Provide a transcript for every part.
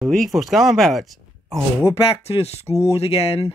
The week for Scotland Pirates. Oh, we're back to the schools again.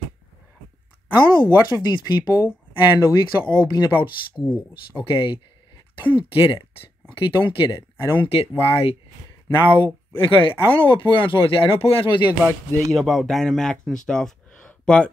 I don't know what's with these people, and the weeks are all being about schools, okay? Don't get it. Okay, don't get it. I don't get why now okay, I don't know what Pokemon Sword is. I know Pokemon Sword is about you know about Dynamax and stuff, but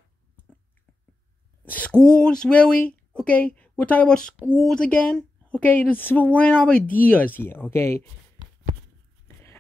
schools really? Okay, we're talking about schools again. Okay, this is out of ideas here. Okay,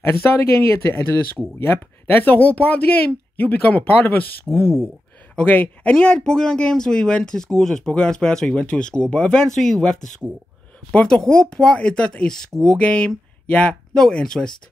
at the start of the game, you get to enter the school. Yep, that's the whole part of the game. You become a part of a school. Okay, and you had Pokemon games where you went to schools, or Pokemon Express where you went to a school, but eventually you left the school. But if the whole plot is just a school game, yeah, no interest.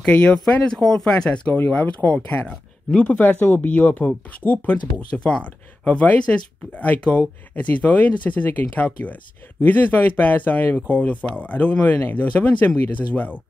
Okay, your friend is called Francesco, your wife is called Canna. New professor will be your school principal, Stefan. Her vice is Aiko, and she's very into statistics and calculus. Reason is very bad, so I recall the flower. I don't remember the name. There were seven sim readers as well.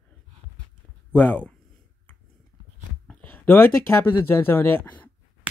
Well, the to capture the gen on it.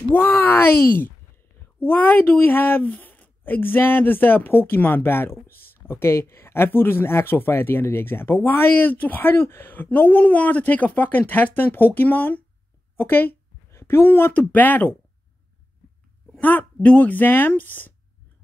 Why? Why do we have exams instead of Pokemon battles? Okay, I it was an actual fight at the end of the exam. But why is why do no one wants to take a fucking test in Pokemon? Okay? People want to battle. Not do exams.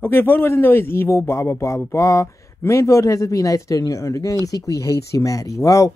Okay, Vote wasn't always evil, blah blah blah blah blah. Main vote has to be nice to. The game secretly hates humanity. Well,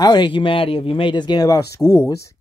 I would hate humanity if you made this game about schools.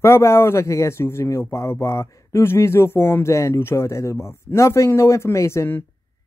Twelve hours like guess super meal, blah blah blah. News visual forms and new trailer at the end of the month. Nothing, no information.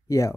Yeah.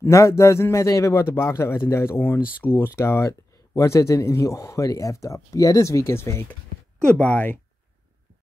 No, doesn't mention anything about the box that legendaries orange school scout. What's it in and he already effed up. Yeah, this week is fake. Goodbye.